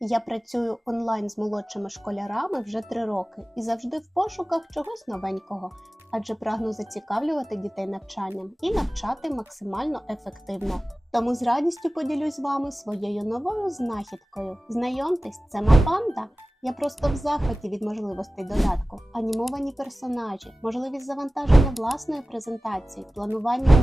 Я працюю онлайн з молодшими школярами вже три роки і завжди в пошуках чогось новенького, адже прагну зацікавлювати дітей навчанням і навчати максимально ефективно. Тому з радістю поділюсь з вами своєю новою знахідкою. Знайомтесь, це Мапанда. Я просто в захваті від можливостей додатку, анімовані персонажі, можливість завантаження власної презентації, планування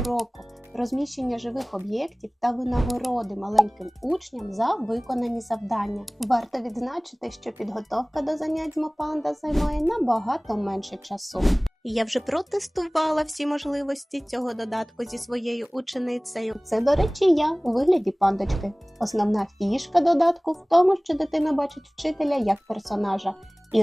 уроку, розміщення живих об'єктів та винагороди маленьким учням за виконані завдання. Варто відзначити, що підготовка до занять з Мапанда займає набагато менше часу. Я вже протестувала всі можливості цього додатку зі своєю ученицею. Це, до речі, я у вигляді пандочки. Основна фішка додатку в тому, що дитина бачить вчителя як персонажа. І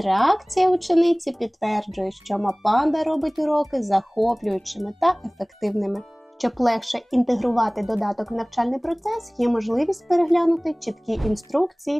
реакція учениці підтверджує, що Мапанда робить уроки захоплюючими та ефективними. Щоб легше інтегрувати додаток в навчальний процес, є можливість переглянути чіткі інструкції